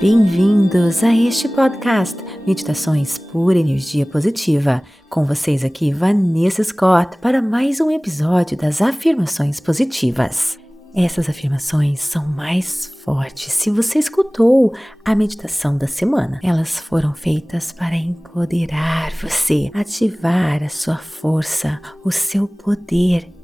Bem-vindos a este podcast Meditações por Energia Positiva. Com vocês aqui, Vanessa Scott, para mais um episódio das Afirmações Positivas. Essas afirmações são mais fortes se você escutou a meditação da semana. Elas foram feitas para empoderar você, ativar a sua força, o seu poder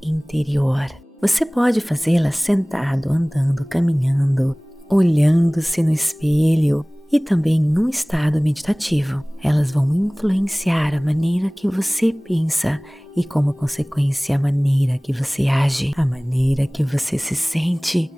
interior. Você pode fazê-las sentado, andando, caminhando, olhando-se no espelho e também num estado meditativo. Elas vão influenciar a maneira que você pensa e, como consequência, a maneira que você age, a maneira que você se sente,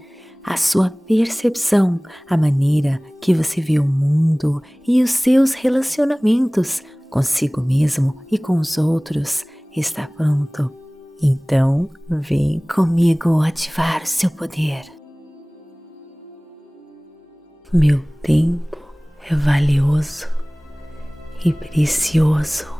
a sua percepção, a maneira que você vê o mundo e os seus relacionamentos consigo mesmo e com os outros está pronto. Então, vem comigo ativar o seu poder. Meu tempo é valioso e precioso.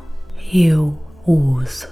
Eu o uso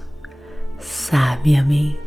sabiamente.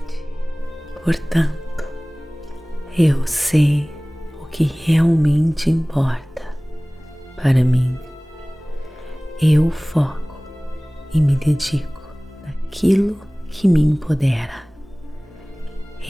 Portanto, eu sei o que realmente importa para mim. Eu foco e me dedico naquilo que me empodera.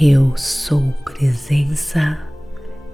Eu sou presença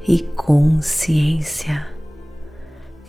e consciência.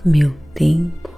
Meu tempo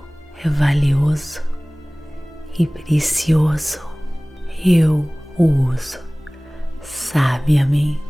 é valioso e precioso. Eu o uso sabiamente.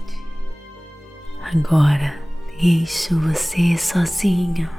Agora deixo você sozinho,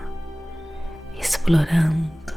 explorando,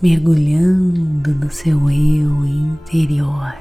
mergulhando no seu eu interior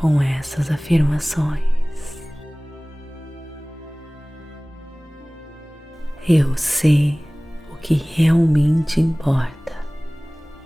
com essas afirmações. Eu sei o que realmente importa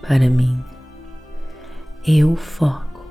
para mim. Eu foco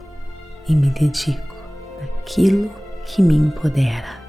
e me dedico naquilo que me empodera.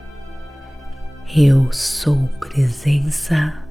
Eu sou presença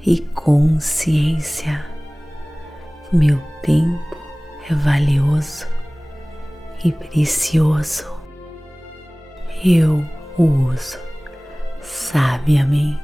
e consciência. Meu tempo é valioso e precioso. Eu o uso sabiamente.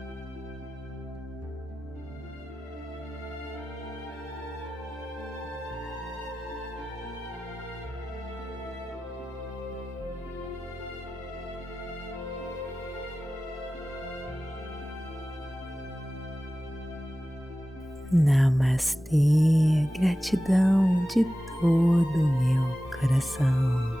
Namastê, gratidão de todo o meu coração.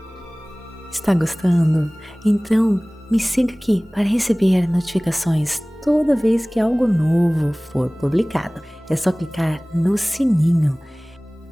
Está gostando? Então me siga aqui para receber notificações toda vez que algo novo for publicado. É só clicar no sininho.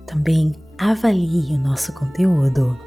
Também avalie o nosso conteúdo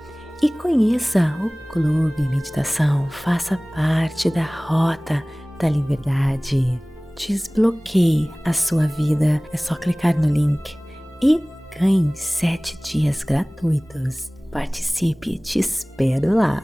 e conheça o Clube Meditação. Faça parte da Rota da Liberdade. Desbloqueie a sua vida. É só clicar no link e ganhe sete dias gratuitos. Participe, te espero lá.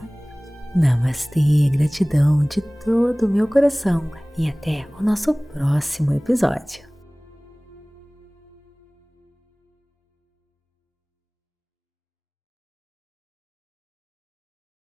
Namastê, gratidão de todo o meu coração e até o nosso próximo episódio.